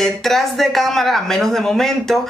detrás de cámara, menos de momento,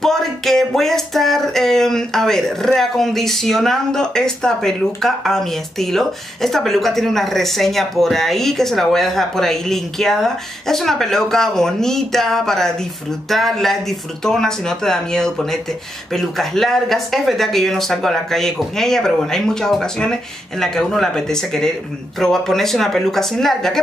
porque voy a estar, em, a ver, reacondicionando esta peluca a mi estilo. Esta peluca tiene una reseña por ahí, que se la voy a dejar por ahí linkeada. Es una peluca bonita para disfrutarla, es disfrutona, si no te da miedo ponerte pelucas largas. Es verdad que yo no salgo a la calle con ella, pero bueno, hay muchas ocasiones en las que a uno le apetece querer mm, probar, ponerse una peluca sin larga. ¿Qué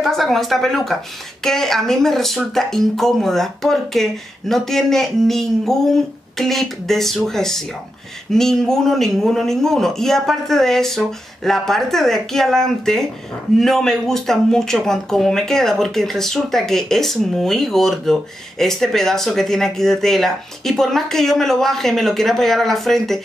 pasa con esta peluca? Que a mí me resulta incómoda porque no tiene ningún clip de sujeción. Ninguno, ninguno, ninguno. Y aparte de eso, la parte de aquí adelante no me gusta mucho como me queda porque resulta que es muy gordo este pedazo que tiene aquí de tela. Y por más que yo me lo baje, me lo quiera pegar a la frente,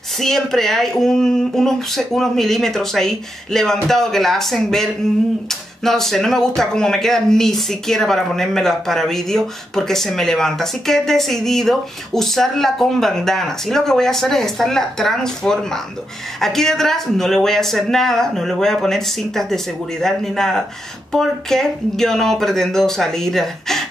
siempre hay unos, unos milímetros ahí levantados que la hacen ver... Mm, no sé, no me gusta cómo me queda ni siquiera para ponérmelas para vídeo porque se me levanta. Así que he decidido usarla con bandanas. Y lo que voy a hacer es estarla transformando. Aquí detrás no le voy a hacer nada, no le voy a poner cintas de seguridad ni nada. Porque yo no pretendo salir,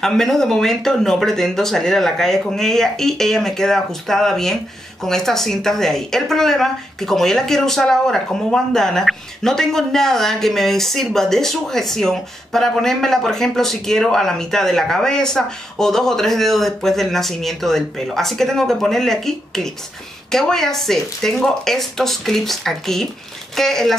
al menos de momento no pretendo salir a la calle con ella. Y ella me queda ajustada bien con estas cintas de ahí. El problema que como yo la quiero usar ahora como bandana, no tengo nada que me sirva de sujeción para ponérmela, por ejemplo, si quiero a la mitad de la cabeza o dos o tres dedos después del nacimiento del pelo. Así que tengo que ponerle aquí clips. ¿Qué voy a hacer? Tengo estos clips aquí, que es la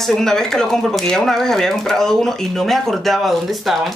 segunda vez que lo compro porque ya una vez había comprado uno y no me acordaba dónde estaban.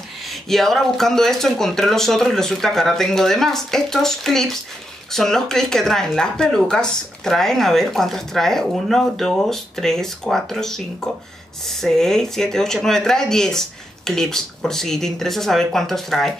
Y ahora buscando esto encontré los otros y resulta que ahora tengo de más. Estos clips son los clips que traen las pelucas. Traen, a ver, ¿cuántas trae? 1, 2, 3, 4, 5, 6, 7, 8, 9. Trae 10 clips, por si te interesa saber cuántos trae.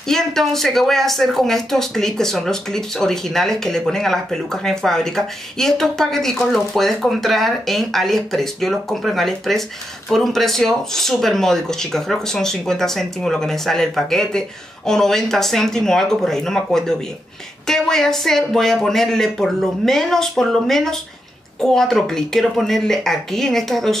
Y entonces, ¿qué voy a hacer con estos clips? Que son los clips originales que le ponen a las pelucas en fábrica. Y estos paqueticos los puedes comprar en AliExpress. Yo los compro en AliExpress por un precio súper módico, chicas. Creo que son 50 céntimos lo que me sale el paquete. O 90 céntimos o algo por ahí, no me acuerdo bien. ¿Qué voy a hacer? Voy a ponerle por lo menos, por lo menos cuatro clics. Quiero ponerle aquí en estas dos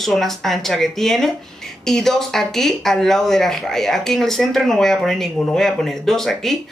zonas anchas que tiene y dos aquí al lado de la raya. Aquí en el centro no voy a poner ninguno. Voy a poner dos aquí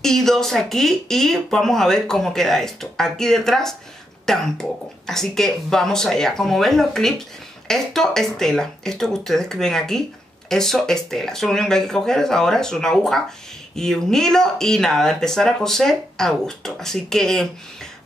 y dos aquí y vamos a ver cómo queda esto. Aquí detrás tampoco. Así que vamos allá. Como ven los clips, esto es tela. Esto que ustedes ven aquí, eso es tela. Lo único que hay que coger ahora es una aguja y un hilo y nada, empezar a coser a gusto. Así que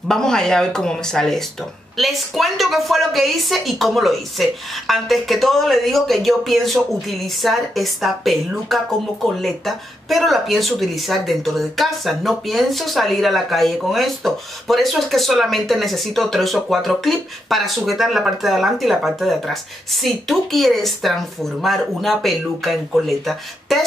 vamos allá a ver cómo me sale esto. Les cuento qué fue lo que hice y cómo lo hice. Antes que todo le digo que yo pienso utilizar esta peluca como coleta, pero la pienso utilizar dentro de casa. No pienso salir a la calle con esto. Por eso es que solamente necesito tres o cuatro clips para sujetar la parte de adelante y la parte de atrás. Si tú quieres transformar una peluca en coleta, te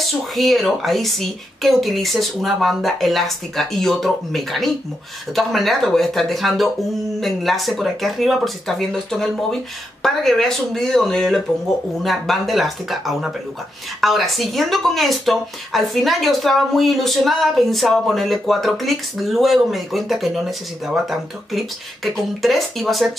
sugiero, ahí sí, que utilices una banda elástica y otro mecanismo. De todas maneras, te voy a estar dejando un enlace por aquí aquí arriba por si estás viendo esto en el móvil para que veas un vídeo donde yo le pongo una banda elástica a una peluca. Ahora, siguiendo con esto, al final yo estaba muy ilusionada, pensaba ponerle cuatro clics, luego me di cuenta que no necesitaba tantos clips, que con tres iba a ser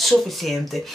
suficiente.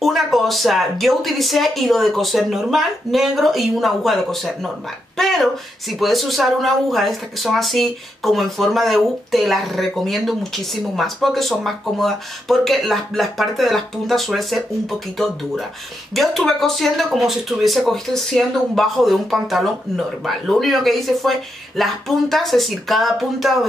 Una cosa, yo utilicé hilo de coser normal, negro y una aguja de coser normal. Pero si puedes usar una aguja estas que son así como en forma de U, te las recomiendo muchísimo más porque son más cómodas, porque las, las partes de las puntas suelen ser un poquito duras. Yo estuve cosiendo como si estuviese cosiendo un bajo de un pantalón normal. Lo único que hice fue las puntas, es decir, cada punta donde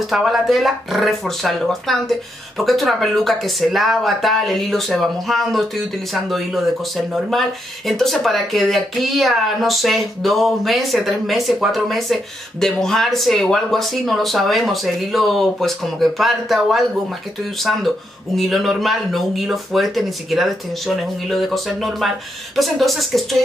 estaba la tela, reforzarlo bastante, porque esto es una peluca que se lava, tal, el hilo se va mojando, estoy utilizando hilo de coser normal. Entonces para que de aquí a, no sé, dos meses, tres meses, cuatro meses de mojarse o algo así, no lo sabemos. El hilo pues como que parta o algo, más que estoy usando un hilo normal, no un hilo fuerte, ni siquiera de extensión, es un hilo de coser normal. Pues entonces que estoy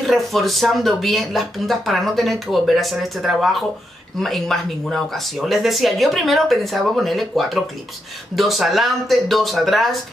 reforzando bien las puntas para no tener que volver a hacer este trabajo en más ninguna ocasión. Les decía, yo primero pensaba ponerle cuatro clips, dos adelante, dos atrás,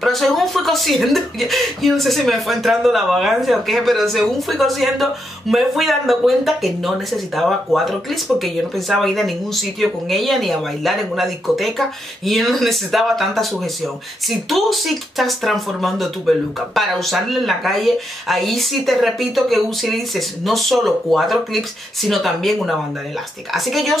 Pero según fui cosiendo, yo no sé si me fue entrando la vagancia o qué, pero según fui cosiendo, me fui dando cuenta que no necesitaba cuatro clips porque yo no pensaba ir a ningún sitio con ella ni a bailar en una discoteca y yo no necesitaba tanta sujeción. Si tú sí estás transformando tu peluca para usarla en la calle, ahí sí te repito que utilices no solo cuatro clips, sino también una banda elástica. Así que yo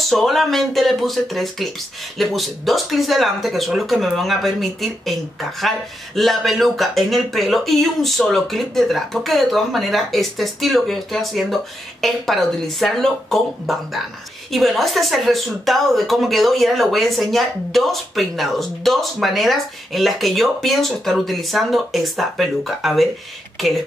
solamente le puse tres clips. Le puse dos clips delante, que son los que me van a permitir encajar la peluca en el pelo y un solo clip detrás. Porque de todas maneras este estilo que yo estoy haciendo es para utilizarlo con bandanas. Y bueno, este es el resultado de cómo quedó y ahora les voy a enseñar dos peinados, dos maneras en las que yo pienso estar utilizando esta peluca. A ver qué les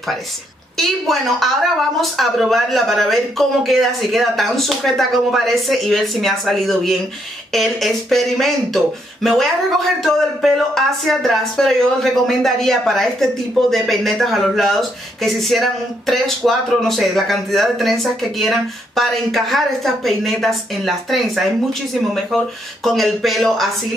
parece. Y bueno, ahora vamos a probarla para ver cómo queda, si queda tan sujeta como parece y ver si me ha salido bien el experimento. Me voy a recoger todo el pelo hacia atrás, pero yo recomendaría para este tipo de peinetas a los lados que se hicieran 3, 4, no sé, la cantidad de trenzas que quieran para encajar estas peinetas en las trenzas. Es muchísimo mejor con el pelo así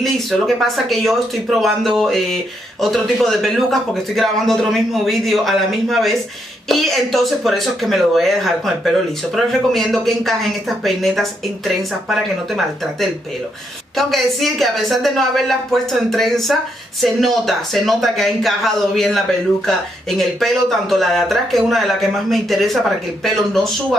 liso. Lo que pasa que yo estoy probando eh, otro tipo de pelucas porque estoy grabando otro mismo vídeo a la misma vez y entonces por eso es que me lo voy a dejar con el pelo liso. Pero les recomiendo que encajen estas peinetas en trenzas para que no te maltrate el pelo. Tengo que decir que a pesar de no haberlas puesto en trenza, se nota, se nota que ha encajado bien la peluca en el pelo, tanto la de atrás, que es una de las que más me interesa para que el pelo no suba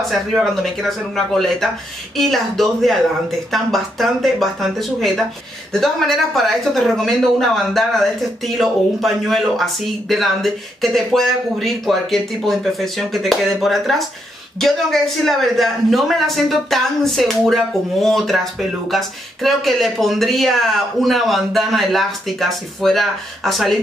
hacia arriba cuando me quiera hacer una coleta, y las dos de adelante, están bastante, bastante sujetas. De todas maneras, para esto te recomiendo una bandana de este estilo o un pañuelo así de grande que te pueda cubrir cualquier tipo de imperfección que te quede por atrás. Yo tengo que decir la verdad, no me la siento tan segura como otras pelucas. Creo que le pondría una bandana elástica si fuera a salir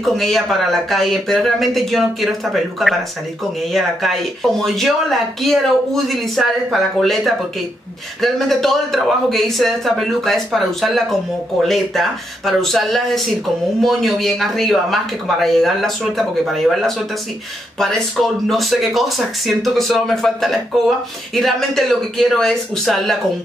con ella para la calle, pero realmente yo no quiero esta peluca para salir con ella a la calle. Como yo la quiero utilizar es para coleta, porque realmente todo el trabajo que hice de esta peluca es para usarla como coleta, para usarla, es decir, como un moño bien arriba, más que para llegar la suelta, porque para llevar la suelta así parezco no sé qué cosa, siento que solo me falta la escoba y realmente lo que quiero es usarla con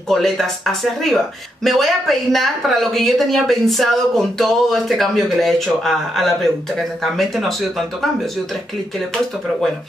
coletas hacia arriba. Me voy a peinar para lo que yo tenía pensado con todo este cambio que le he hecho a, la pregunta, que realmente no ha sido tanto cambio, ha sido tres clics que le he puesto, pero bueno.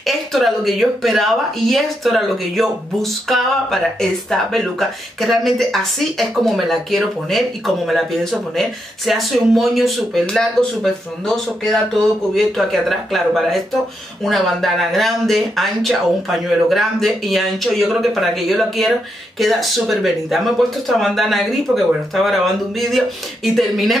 Esto era lo que yo esperaba y esto era lo que yo buscaba para esta peluca, que realmente así es como me la quiero poner y como me la pienso poner. Se hace un moño súper largo, súper frondoso, queda todo cubierto aquí atrás. Claro, para esto una bandana grande, ancha o un pañuelo grande y ancho. Yo creo que para que yo la quiera queda súper bonita. Me he puesto esta bandana gris porque bueno, estaba grabando un vídeo y terminé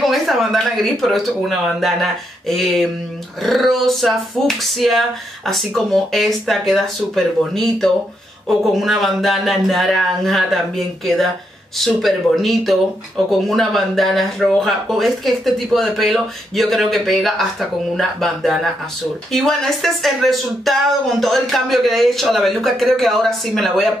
con esta bandana gris, pero esto con una bandana eh, rosa, fucsia, así como esta queda súper bonito o con una bandana naranja también queda súper bonito o con una bandana roja. O es que este tipo de pelo yo creo que pega hasta con una bandana azul. Y bueno este es el resultado con todo el cambio que he hecho a la peluca. Creo que ahora sí me la voy a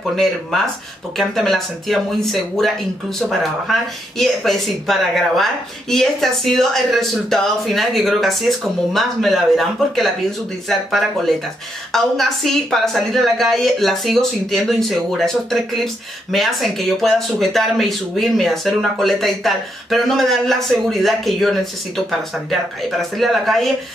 poner más porque antes me la sentía muy insegura incluso para bajar y es decir para grabar. Y este ha sido el resultado final que creo que así es como más me la verán porque la pienso utilizar para coletas. Aún así para salir a la calle la sigo sintiendo insegura. Esos tres clips me hacen que yo pueda sujetar y subirme, hacer una coleta y tal, pero no me dan la seguridad que yo necesito para salir a la calle. Para salir a la calle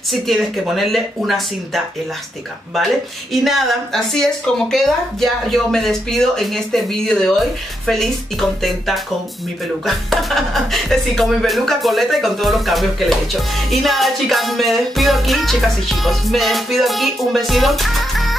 sí tienes que ponerle una cinta elástica, ¿vale? Y nada, así es como queda. Ya yo me despido en este vídeo de hoy, feliz y contenta con mi peluca. decir, con mi peluca, coleta y con todos los cambios que le he hecho. Y nada, chicas, me despido aquí, chicas y chicos, me despido aquí, un besito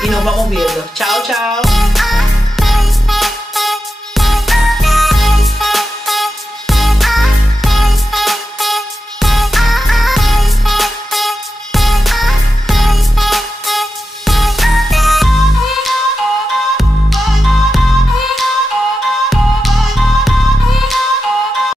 y nos vamos viendo. Chao, chao.